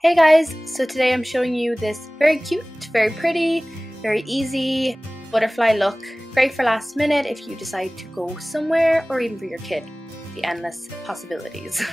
Hey guys, so today I'm showing you this very cute, very pretty, very easy butterfly look. Great for last minute if you decide to go somewhere or even for your kid. The endless possibilities.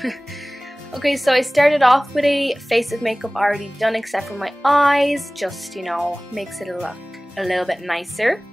okay, so I started off with a face of makeup already done except for my eyes, just, you know, makes it look a little bit nicer.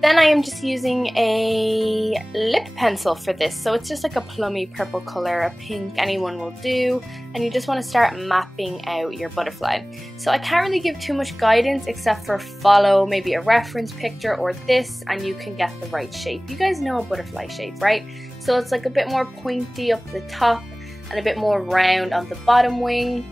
Then I am just using a lip pencil for this. So it's just like a plummy purple color, a pink, anyone will do. And you just want to start mapping out your butterfly. So I can't really give too much guidance except for follow maybe a reference picture or this and you can get the right shape. You guys know a butterfly shape, right? So it's like a bit more pointy up the top and a bit more round on the bottom wing.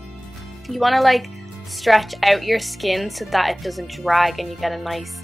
You want to like stretch out your skin so that it doesn't drag and you get a nice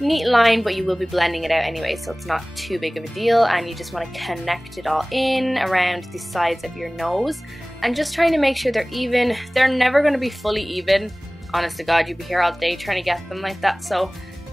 neat line, but you will be blending it out anyway, so it's not too big of a deal. And you just want to connect it all in around the sides of your nose. And just trying to make sure they're even. They're never going to be fully even. Honest to God, you'd be here all day trying to get them like that. So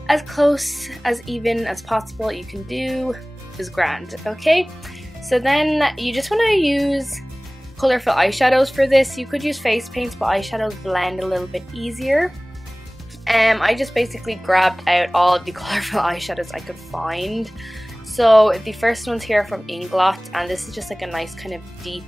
as close, as even as possible you can do is grand, okay? So then you just want to use colorful eyeshadows for this. You could use face paints, but eyeshadows blend a little bit easier. Um, I just basically grabbed out all the colourful eyeshadows I could find. So the first one's here from Inglot and this is just like a nice kind of deep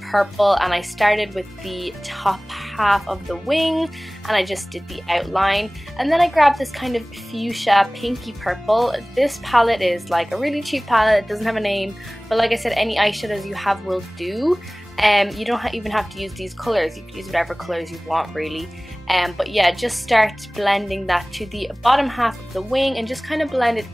purple and I started with the top half of the wing and I just did the outline. And then I grabbed this kind of fuchsia pinky purple. This palette is like a really cheap palette it doesn't have a name but like I said any eyeshadows you have will do um, you don't even have to use these colors you can use whatever colors you want really. Um, but yeah just start blending that to the bottom half of the wing and just kind of blend it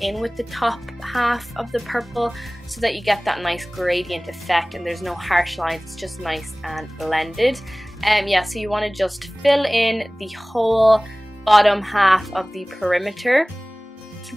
in with the top half of the purple so that you get that nice gradient effect and there's no harsh lines it's just nice and blended. Um, yeah so you want to just fill in the whole bottom half of the perimeter.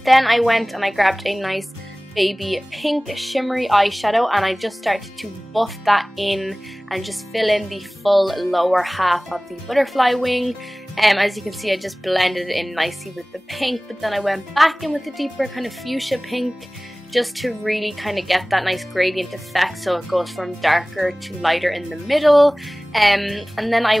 Then I went and I grabbed a nice baby pink shimmery eyeshadow and I just started to buff that in and just fill in the full lower half of the butterfly wing. Um, as you can see I just blended it in nicely with the pink but then I went back in with the deeper kind of fuchsia pink just to really kind of get that nice gradient effect so it goes from darker to lighter in the middle um, and then I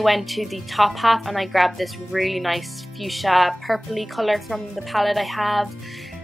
went to the top half and I grabbed this really nice fuchsia purpley colour from the palette I have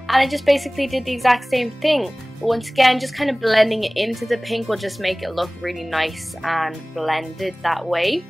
and I just basically did the exact same thing. Once again, just kind of blending it into the pink will just make it look really nice and blended that way.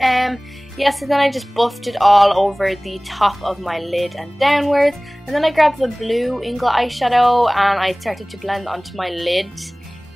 Um, yeah, so then I just buffed it all over the top of my lid and downwards. And then I grabbed the blue Inglot eyeshadow and I started to blend onto my lid.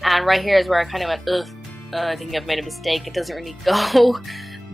And right here is where I kind of went, ugh, uh, I think I've made a mistake. It doesn't really go.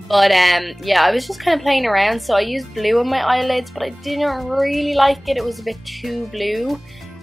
But um, yeah, I was just kind of playing around. So I used blue on my eyelids, but I didn't really like it. It was a bit too blue.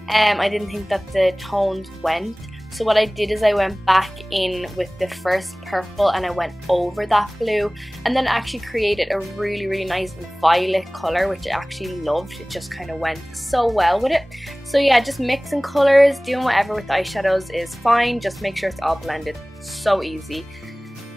Um, I didn't think that the tones went. So what I did is I went back in with the first purple and I went over that blue and then actually created a really really nice violet color which I actually loved. It just kind of went so well with it. So yeah, just mixing colors, doing whatever with eyeshadows is fine. Just make sure it's all blended. So easy.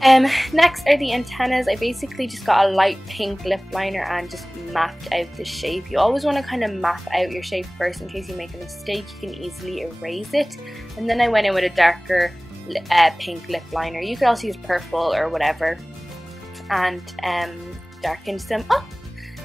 Um, next are the antennas. I basically just got a light pink lip liner and just mapped out the shape. You always want to kind of map out your shape first in case you make a mistake. You can easily erase it. And then I went in with a darker uh, pink lip liner. You could also use purple or whatever and um, darkened them up.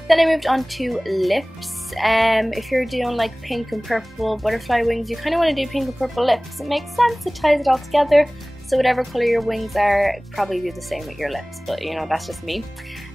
Then I moved on to lips. Um, if you're doing like pink and purple butterfly wings, you kind of want to do pink and purple lips. It makes sense, it ties it all together. So whatever color your wings are, probably do the same with your lips, but you know, that's just me.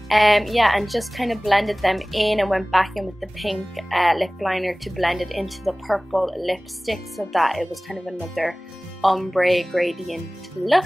Um, yeah, and just kind of blended them in and went back in with the pink uh, lip liner to blend it into the purple lipstick so that it was kind of another ombre gradient look.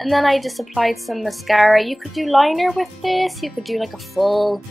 And then I just applied some mascara. You could do liner with this, you could do like a full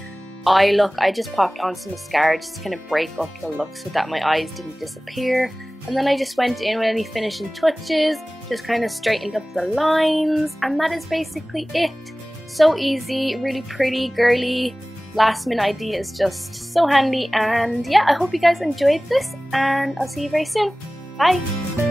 eye look. I just popped on some mascara just to kind of break up the look so that my eyes didn't disappear. And then I just went in with any finishing touches, just kind of straightened up the lines, and that is basically it. So easy, really pretty, girly, last minute idea is just so handy. And yeah, I hope you guys enjoyed this, and I'll see you very soon. Bye!